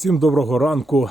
Всім доброго ранку.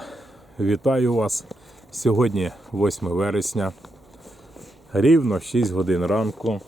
Вітаю вас. Сьогодні 8 вересня. Рівно 6 годин ранку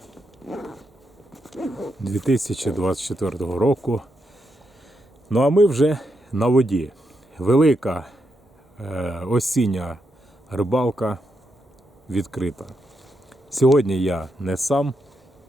2024 року. Ну а ми вже на воді. Велика е, осіння рибалка відкрита. Сьогодні я не сам.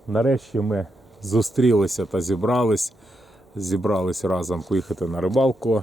Нарешті ми зустрілися та зібрались. Зібрались разом поїхати на рибалку.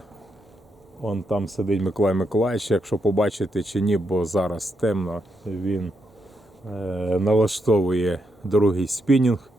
Он там сидить Миколай Миколаївич, якщо побачите чи ні, бо зараз темно, він е, налаштовує другий спінінг.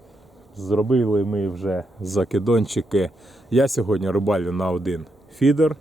Зробили ми вже закидончики. Я сьогодні рибалю на один фідер,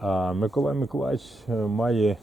а Миколай Миколаївич е, має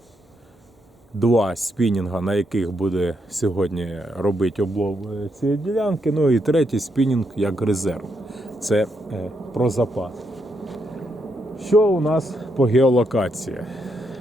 два спінінга, на яких буде сьогодні робити облов е, цієї ділянки. Ну і третій спінінг як резерв. Це е, про запас. Що у нас по геолокації?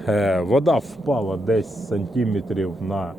Е, вода впала десь сантиметрів на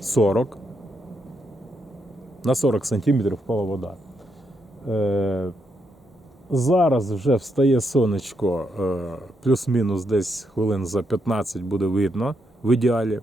40. На 40 сантиметрів впала вода. Е, зараз вже встає сонечко, е, плюс-мінус десь хвилин за 15 буде видно в ідеалі.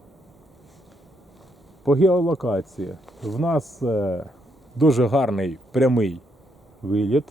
По геолокації в нас дуже гарний прямий виліт.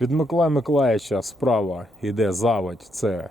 Від Миколая Миколаївича справа йде заводь, це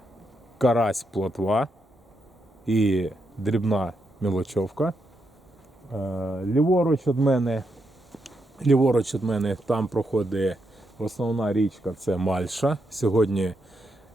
карась плотва і дрібна мілочовка. Е, Ліворуч від мене, ліворуч від мене там проходить основна річка, це Мальша. Сьогодні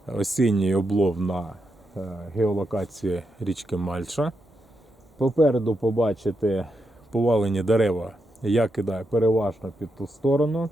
осінній облов на е, геолокації річки Мальша. Попереду побачите повалені дерева. Я кидаю переважно під ту сторону.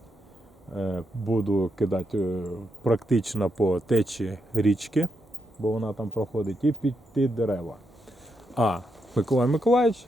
Е, Буду кидати е, практично по течі річки, бо вона там проходить, і під дерева. А Миколай Миколаївич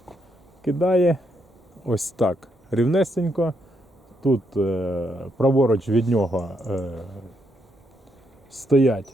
кидає ось так рівнесенько. Тут е, праворуч від нього стоять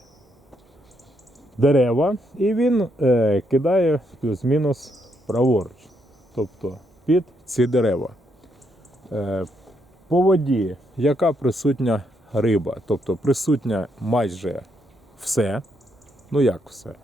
дерева, і він кидає плюс-мінус праворуч, тобто під ці дерева. По воді, яка присутня риба, тобто присутня майже все. Ну як все?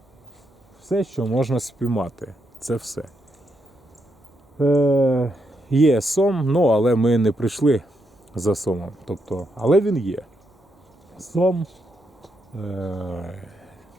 Все, що можна спіймати, це все. Е, є сом, ну але ми не прийшли за сомом. Тобто, але він є. Сом, е,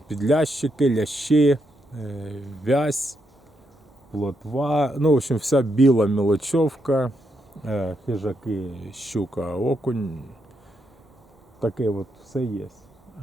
підлящики, лящі, е, вязь, плотва, ну, в общем, вся біла мілочовка, хижаки, щука, окунь. Таке от все є.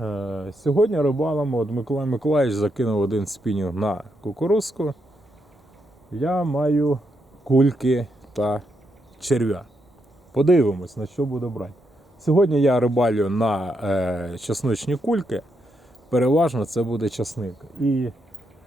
Е, сьогодні рибалимо, от Миколай Миколаївич закинув один спінінг на кукурузку. Я маю кульки та черв'я. Подивимось, на що буду брати. Сьогодні я рибалю на е, чесночні кульки. Переважно це буде часник. І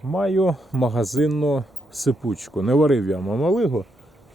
маю магазинну сипучку. Не варив я мамалигу.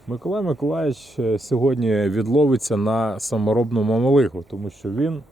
Миколай Миколаївич е, сьогодні відловиться на саморобну мамалигу, тому що він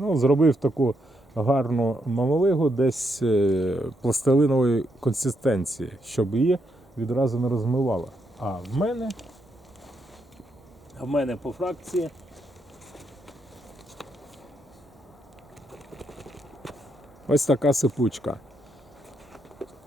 ну, зробив таку гарну мамалигу десь е, пластилинової консистенції, щоб її відразу не розмивало. А в мене, в мене по фракції ось така сипучка.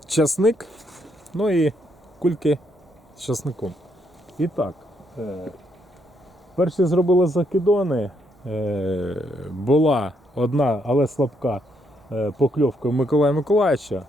Часник, ну і кульки з часником. І так, е, перші зробили закидони. Е, була одна, але слабка е, покльовка Миколая Миколаївича.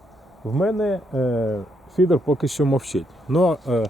В мене фідер поки що мовчить. Но е,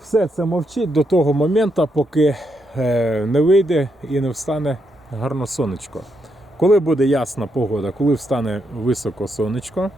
все це мовчить до того моменту, поки не вийде і не встане гарно сонечко. Коли буде ясна погода, коли встане високо сонечко,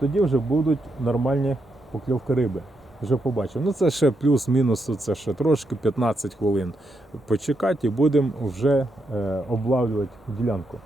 тоді вже будуть нормальні покльовки риби. Вже побачимо. Ну це ще плюс-мінус, це ще трошки 15 хвилин почекати і будемо вже е, облавлювати ділянку.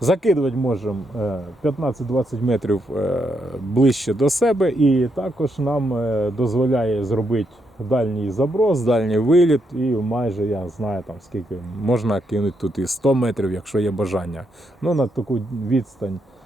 Закидувати можемо е, 15-20 метрів е, ближче до себе, і також нам е, дозволяє зробити дальній заброс, дальній виліт, і майже я знаю там скільки можна кинути тут і 100 метрів, якщо є бажання. Ну на таку відстань е,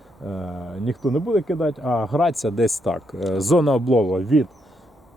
ніхто не буде кидати, а гратися десь так. Е, Зона облова від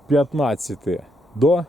15 до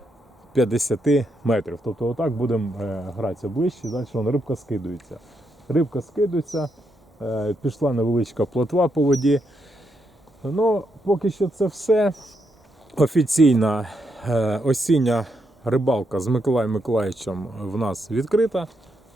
50 метрів. Тобто отак будемо е, гратися ближче, далі рибка скидується. рибка скидується, е, пішла невеличка плотва по воді. Ну, поки що це все. Офіційна е, осіння рибалка з Миколаєм Миколаївичем в нас відкрита.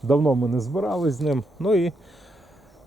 Давно ми не збирались з ним. Ну і,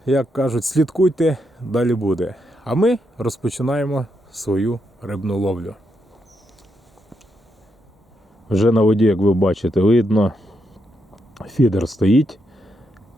як кажуть, слідкуйте, далі буде. А ми розпочинаємо свою рибну ловлю. Вже на воді, як ви бачите, видно, фідер стоїть.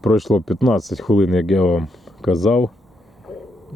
Пройшло 15 хвилин, як я вам казав.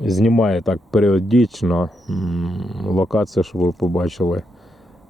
Знімає так періодично локацію, щоб ви побачили.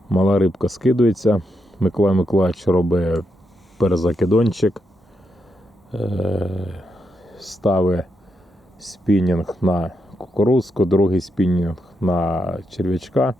Мала рибка скидується. Миколай Миколаївич робить перезакидончик. Ставить спінінг на кукурузку, другий спінінг на черв'ячка.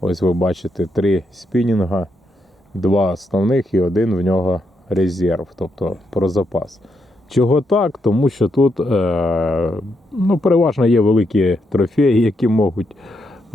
Ось ви бачите три спінінга, два основних і один в нього резерв, тобто про запас. Чого так? Тому що тут е, ну, переважно є великі трофеї, які можуть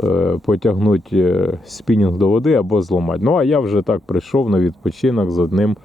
е, потягнути е, спінінг до води або зламати. Ну а я вже так прийшов на відпочинок з одним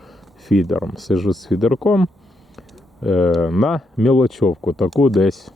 фідером. Сижу з фідерком на мілочовку, таку десь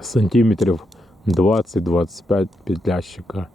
сантиметрів 20-25 підлящика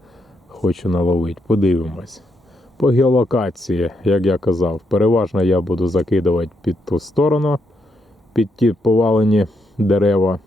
хочу наловити. Подивимось. По геолокації, як я казав, переважно я буду закидувати під ту сторону, під ті повалені дерева.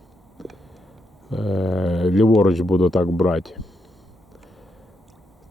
Е, ліворуч буду так брати.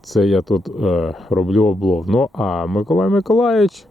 Це я тут е, роблю облов. Ну, а Миколай Миколаївич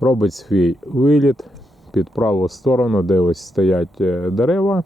робить свій виліт під праву сторону, де ось стоять е, дерева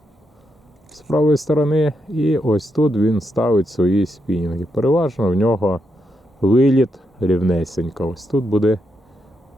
з правої сторони. І ось тут він ставить свої спінінги. Переважно в нього виліт рівнесенько. Ось тут буде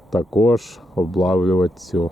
також облавлювати цю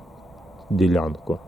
ділянку.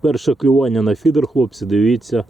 Перше клювання на фідер, хлопці, дивіться,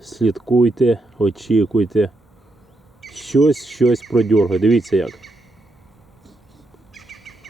слідкуйте, очікуйте. Щось, щось продьоргає. Дивіться як.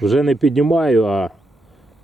Вже не піднімаю, а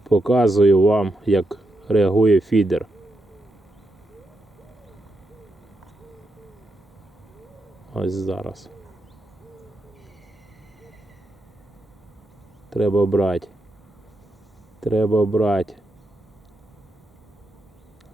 показую вам, як реагує фідер. Ось зараз. Треба брати. Треба брати.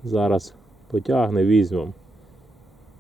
Зараз потягне, візьмемо.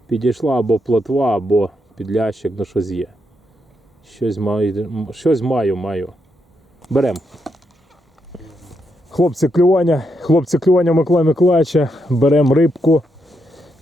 Підійшла або плотва, або підлящик, ну щось є. Щось маю, щось маю, маю. Берем. Хлопці клювання, хлопці клювання Миколая Миколаївича, беремо рибку.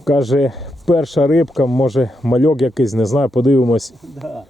Каже, перша рибка, може мальок якийсь, не знаю, подивимось. Да,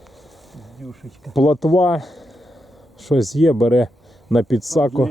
дюшечка. Плотва, щось є, бере на підсаку.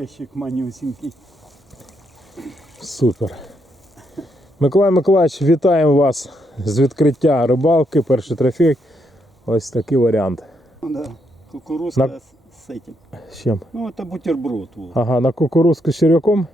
Супер. Миколай Миколаївич, вітаємо вас з відкриття рибалки, перший трофей. Ось такий варіант. Ну Да. Кукурузка На- с, с этим. З чим? Ну, это бутерброд. Вот. Ага, на кукурузку з черв'яком,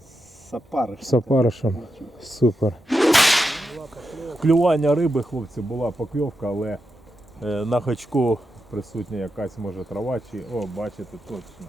С опарышем. з опаришем. Супер. Клювання риби, хлопці, була покльовка, але е, на гачку присутня якась може трава чи. О, бачите, точно.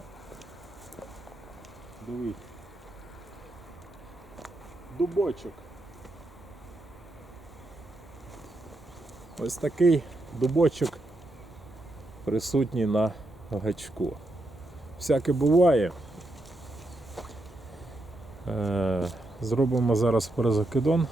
Дивись. Дубочок. Ось такий дубочок присутній на гачку. Всяке буває. Е, Зробимо зараз перезакидон.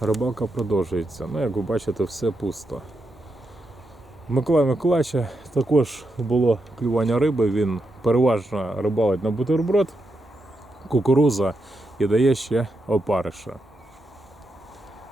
Рибалка продовжується. Ну, як ви бачите, все пусто. Миколая Миколаївича також було клювання риби, він переважно рибалить на бутерброд, кукуруза і дає ще опариша.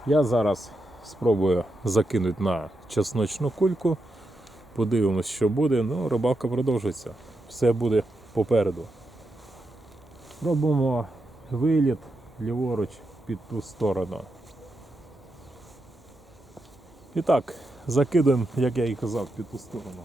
Я зараз спробую закинути на чесночну кульку. Подивимось, що буде. Ну, рибалка продовжується. Все буде попереду. Робимо виліт ліворуч під ту сторону. І так, закидуємо, як я і казав, під ту сторону.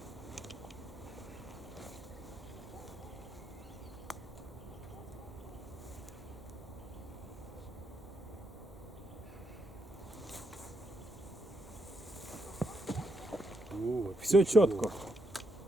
Вот. Все чітко.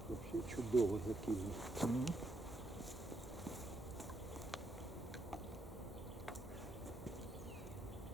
Вообще чудово закинул.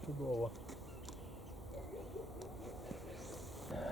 Чудово.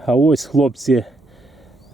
А ось хлопці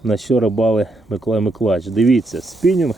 на що рибали Миколай Миколаївич. Дивіться, спінінг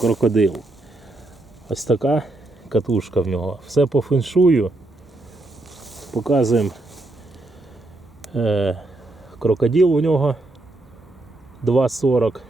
крокодил. Ось така катушка в нього. Все по феншую. Показуємо е, крокодил у нього 2,40,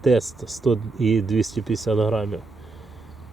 тест 100 і 250 грамів.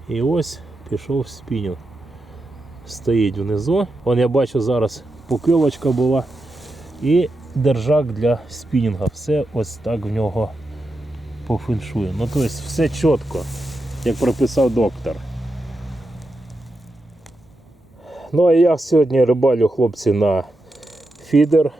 І ось пішов спінінг. Стоїть внизу. Вон я бачу зараз покилочка була. І держак для спінінга. Все ось так в нього по феншую. Ну тобто все чітко, як прописав доктор. Ну а я сьогодні рибалю хлопці на фідер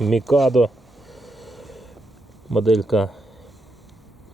Мікадо. Моделька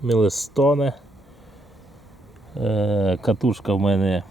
Мілестоне. Е, Катушка в мене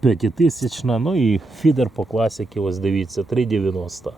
5000, ну і фідер по класіки, ось дивіться, 3,90.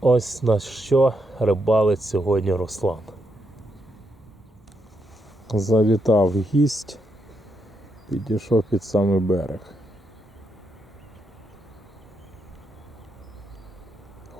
Ось на що рибалить сьогодні Руслан. Завітав гість, підійшов під самий берег.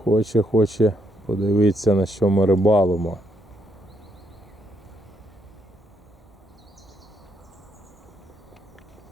Хоче, хоче подивитися, на що ми рибалимо.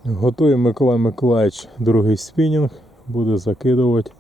Готує Миколай Миколаївич другий спінінг, буде закидувати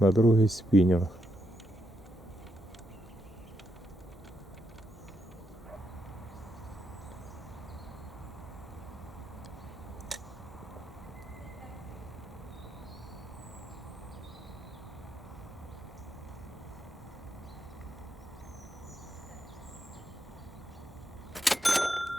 на другий спінінг.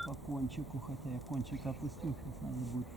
По кончику, хотя я кончик опустил, сейчас надо будет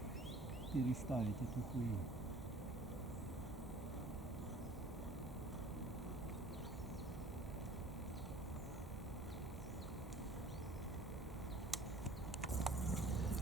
переставить эту хуйню.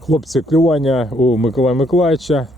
Хлопці, клювання у Миколая Миколаївича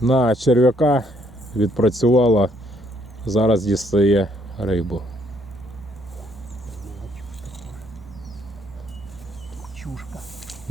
на черв'яка відпрацювало. Зараз дістає рибу.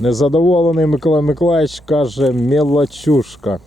Незадоволений Миколай Миколаївич каже мелочушка.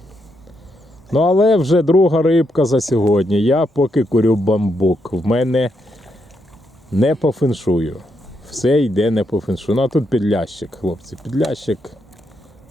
Ну але вже друга рибка за сьогодні. Я поки курю бамбук. В мене не по феншую. Все йде не по феншую. Ну а тут підлящик, хлопці. Підлящик.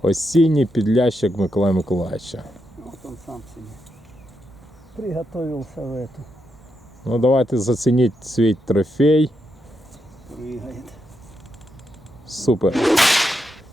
Осінній підлящик Миколая Миколаївича. Вот он сам себе. Приготовился в эту. Ну давайте зацініть свій трофей. Прыгает. Супер.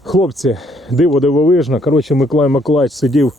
Хлопці, диво дивовижно. Коротше, Миколай Миколаївич сидів,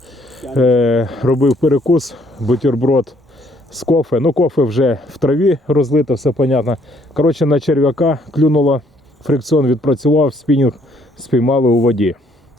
е, робив перекус, бутерброд з кофе. Ну, кофе вже в траві розлито, все понятно. Коротше, на черв'яка клюнуло, фрикціон відпрацював, спінінг спіймали у воді.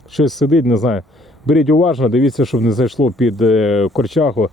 Щось сидить, не знаю. Беріть уважно, дивіться, щоб не зайшло під е, корчагу.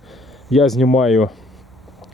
Я знімаю,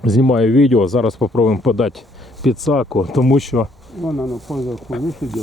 знімаю відео, зараз спробуємо подати підсаку, тому що Вон оно,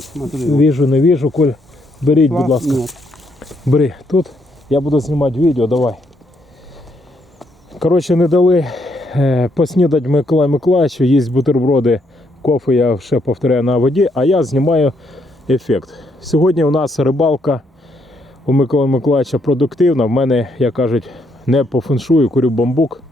смотри. Віжу, не віжу, Коль. Беріть, будь ласка. Нет. Бери тут. Я буду знімати відео, давай. Коротше, не дали е, поснідати Миколаю Миколаївичу, їсть бутерброди, кофе я ще повторяю на воді, а я знімаю ефект. Сьогодні у нас рибалка у Миколая Миколаївича продуктивна. В мене, як кажуть, не по феншую, курю бамбук.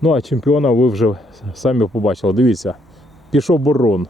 Ну а чемпіона ви вже самі побачили. Дивіться, пішов бурун.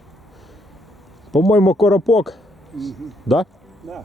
По-моєму, коропок. Да? Да.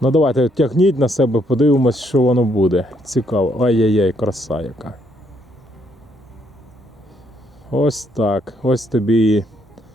Ну давайте тягніть на себе, подивимось, що воно буде. Цікаво. Ай-яй-яй, краса яка. Ось так. Ось тобі.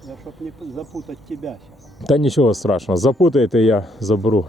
Я чтоб не запутать тебя сейчас. Та нічого страшного. Запутаєте, я заберу.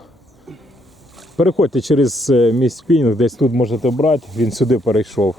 Переходьте через е, мій спінінг, десь тут можете брати, він сюди перейшов.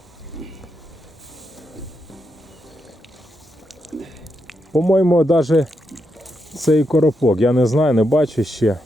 По-моєму, навіть цей коропок. Я не знаю, не бачу ще.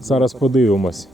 Зараз подивимось.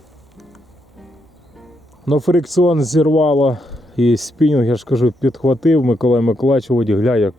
Ну, фрикціон зірвало і спінінг, я ж кажу, підхватив Миколай Миколаївич у воді, гля, як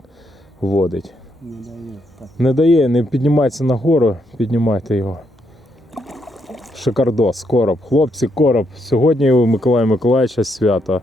водить. Не дает. Не дає, не піднімається нагору, піднімайте його. Шикардос, короб. Хлопці, короб. Сьогодні у Миколая Миколаївича свято.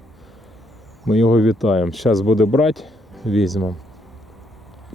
Ми його вітаємо. Зараз буде брати, візьмемо.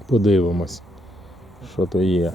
Подивимось, що то є.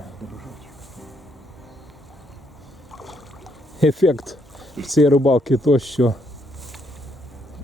ефект цієї рибалки то, що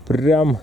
прям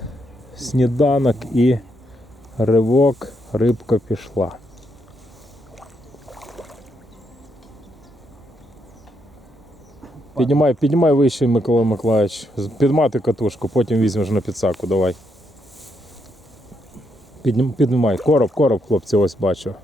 сніданок і ривок рибка пішла. Піднімай, піднімай вище, Микола Миколаївич. Підмати катушку, потім візьмеш на підсаку, давай. Піднімай, короб, короб, хлопці, ось бачу.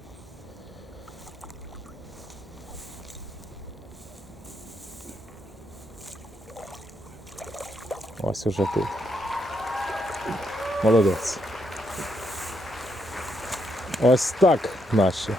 Ось уже тут. Молодець. Ось так наші.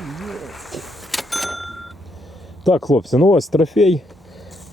Так, хлопці, ну ось трофей.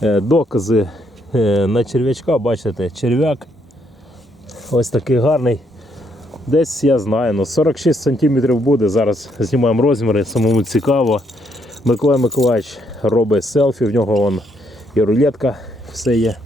Е, Докази е, на черв'ячка, бачите, черв'як. Ось такий гарний. Десь я знаю, ну 46 см буде. Зараз знімаємо розміри, самому цікаво. Миколай Миколаївич робить селфі, в нього вон і рулетка, все є.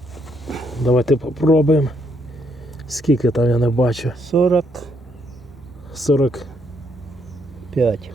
Давайте попробуємо. Скільки там я не бачу. 45. 40,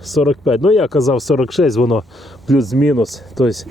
45. Ну я казав 46, воно плюс-мінус. Тобто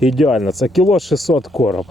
ідеально. Це кіло 600 короб.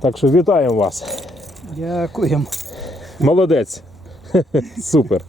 Так що вітаємо вас. Дякуємо. Молодець. Супер.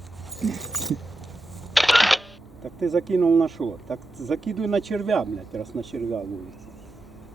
Так ти закинув на що? Так закидуй на червя, блядь, раз на червя вулиці.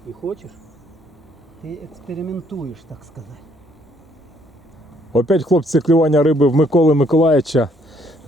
І хочеш? Ти експериментуєш, так сказати. Опять хлопці клювання риби в Миколи Миколаївича.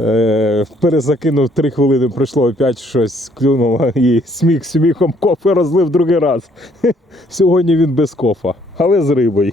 Е, перезакинув 3 хвилини, пройшло опять щось клюнуло і сміх сміхом кофе розлив другий раз. Сьогодні він без кофа, але з рибою.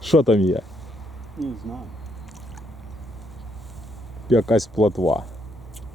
Що там є? Не знаю. Якась плотва.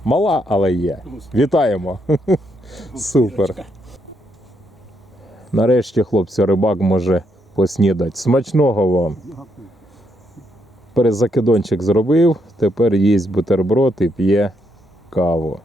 Мала, але є. Вітаємо. Супер. Нарешті, хлопці, рибак може поснідати. Смачного вам. Перезакидончик зробив, тепер їсть бутерброд і п'є каву.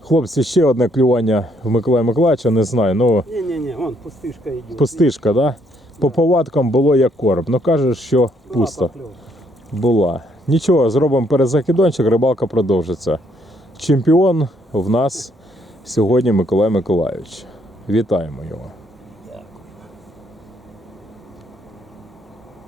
Хлопці, ще одне клювання в Миколая Миколаївича, не знаю. Ну, Ні-ні-ні, вон пустишка йде. пустишка, да? По повадкам було як короб. Ну каже, що пусто була. Нічого, зробимо перезакидончик, рибалка продовжиться. Чемпіон в нас сьогодні Миколай Миколайович. Вітаємо його. Дякую.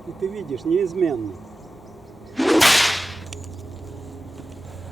І ти бачиш, неізменно.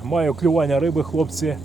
Маю клювання риби, хлопці.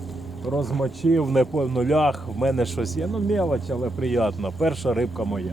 Розмочив, не по нулях. В мене щось є. Ну, мелоч, але приємно. Перша рибка моя.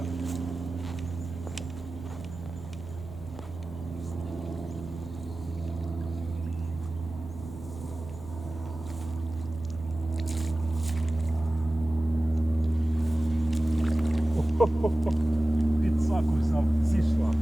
Під саку взяв, зійшла.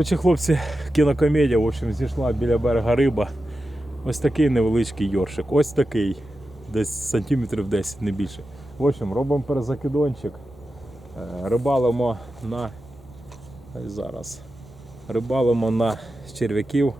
Коротше, хлопці, кінокомедія, в общем, зійшла біля берега риба. Ось такий невеличкий йоршик. Ось такий. Десь сантиметрів 10, не більше. В общем, робимо перезакидончик. Е, Рибалимо на. Зараз. Рибалимо на черв'яків.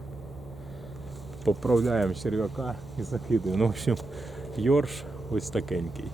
Поправляємо черв'яка і закидуємо. Ну, в общем, йорш ось такенький.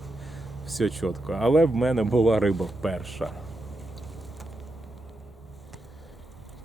Все чітко. Але в мене була риба перша.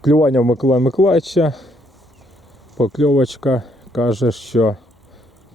Клювання в Миколая Миколаївича. Покльовочка каже, що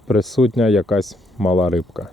присутня якась мала рибка.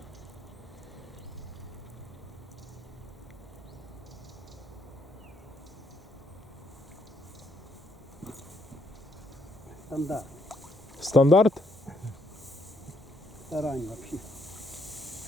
Стандарт. Стандарт? Тарань взагалі.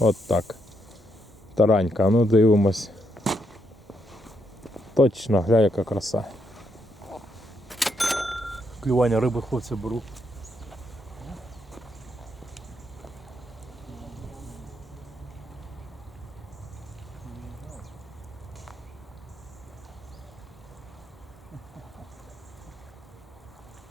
От так. Таранька, ну дивимось. Точно, гля, яка краса. Клювання риби хлопця беру.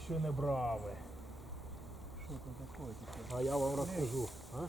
Еще не брали. Що це таке? таке? А я вам расскажу. А?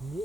Ні?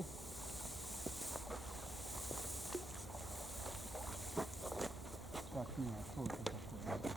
Так, ні, що це таке?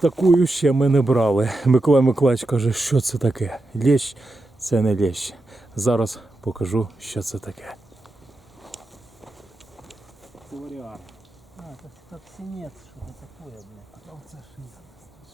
Такую ще ми не брали. Микола Миколаївич каже, що це таке? Лещ це не лещ. Зараз покажу, що це таке.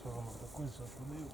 все воно такой затулив.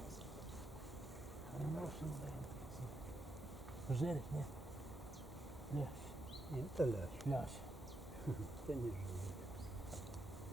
Хороший день. Жерик, ні? Ляш. Ні, ляш. Ляш. Це не жерик.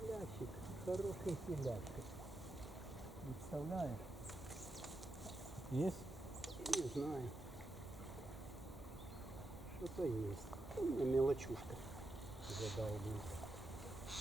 Лящик, хороший лящик. Представляешь? Есть? Не знаю. Что-то есть. Ну, у меня мелочушка задолбнулась.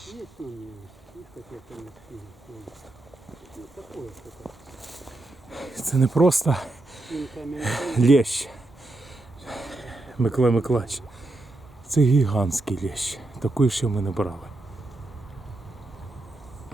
Есть у нее, видишь, какие-то не ходят. Це не просто лещ. Микола Миколаївич. Це гігантський лещ. Такий ще ми не брали.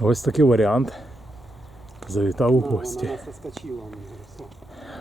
Ось такий варіант. Завітав у гості.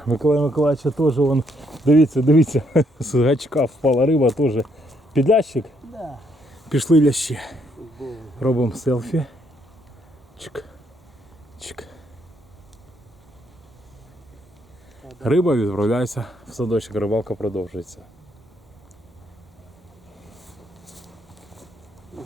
Миколая Миколаївича теж вон. Дивіться, дивіться, з гачка впала риба теж. Підлящик. Да. Пішли лящі. Робимо селфі. Чик. Чик. Риба відправляється в садочок, рибалка продовжується. Ну,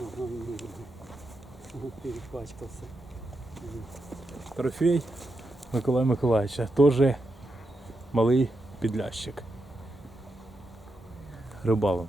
Трофей Миколая Миколаївича. Теж малий підлящик. Рибалимо.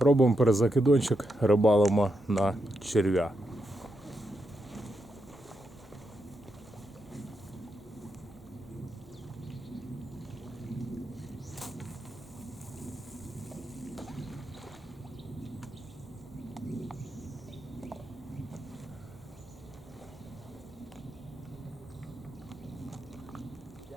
Робимо перезакидончик, рибалимо на черв'я.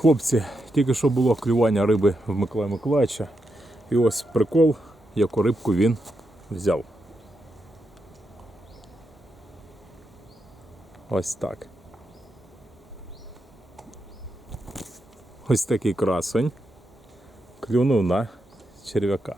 Хлопці, тільки що було клювання риби в Миколая Миколаївича. І ось прикол, яку рибку він взяв. Ось так. Ось такий красень. Клюнув на черв'яка.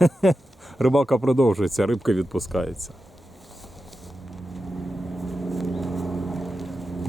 Рибалка продовжується, рибка відпускається.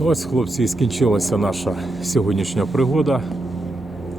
Ось, хлопці, і скінчилася наша сьогоднішня пригода.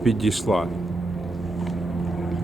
Підійшла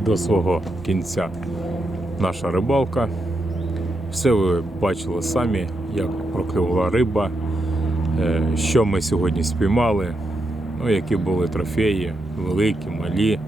до свого кінця наша рибалка. Все ви бачили самі, як проклювала риба, е, що ми сьогодні спіймали, ну, які були трофеї, великі, малі,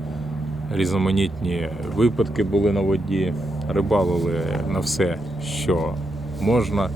різноманітні випадки були на воді, рибалили на все, що можна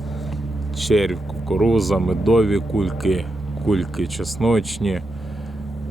червь, кукуруза, медові кульки, кульки чесночні.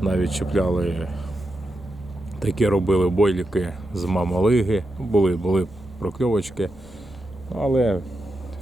Навіть чіпляли такі робили бойліки з мамалиги. Були, були прокльовочки. Але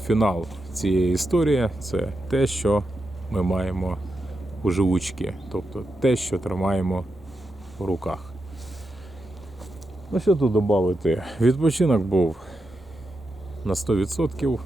фінал цієї історії це те, що ми маємо у живучки. Тобто те, що тримаємо в руках. Ну що тут додати? Відпочинок був на 100%.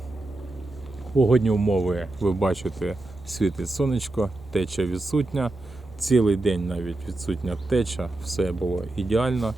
Погодні умови ви бачите, світить сонечко, теча відсутня. Цілий день навіть відсутня теча, все було ідеально.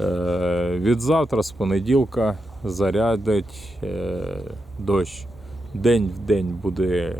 Е, від завтра, з понеділка, зарядить е, дощ. День в день буде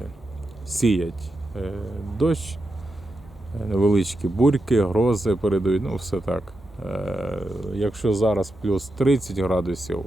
сіять е, дощ, невеличкі бурьки, грози передають, ну все так. Якщо зараз плюс 30 градусів,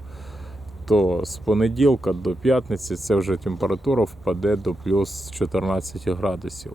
то з понеділка до п'ятниці це вже температура впаде до плюс 14 градусів.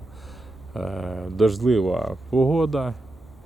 Е, Дождлива погода,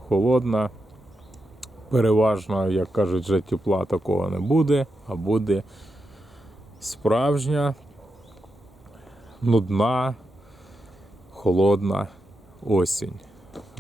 холодна. Переважно, як кажуть, вже тепла такого не буде, а буде справжня, нудна, холодна осінь.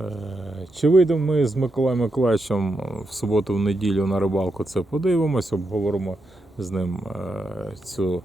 Е, Чи вийдемо ми з Миколаєм Миколаївичем в суботу, в неділю на рибалку, це подивимось, обговоримо з ним е, цю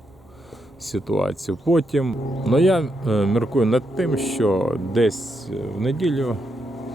ситуацію потім. Ну я е, міркую над тим, що десь в неділю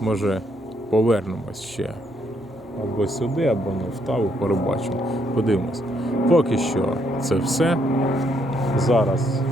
може повернемось ще або сюди, або на втаву порибачимо. Подивимось. Поки що це все. Зараз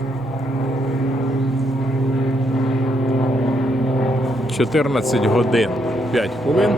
14 годин 5 хвилин.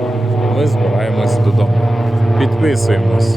Ми збираємось додому. Підписуємось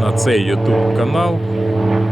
на цей YouTube канал,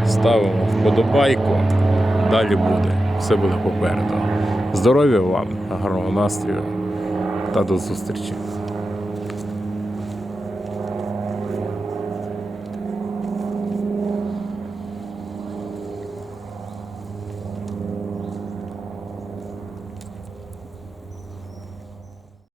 ставимо вподобайку. Далі буде. Все буде попереду. Здоров'я вам, гарного настрою та до зустрічі.